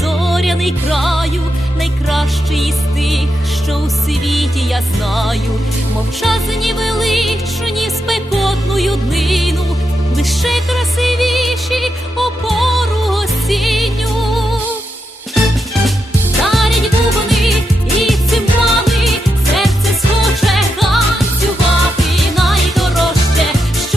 зоряний краю, найкращий із тих, що у світі я знаю, мовчазні величні спекотною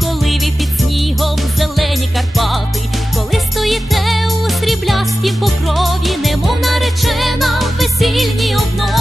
коли ви під снігом зелені Карпати, коли стоїте у сріблястім покрові, немов наречена весільні обнови.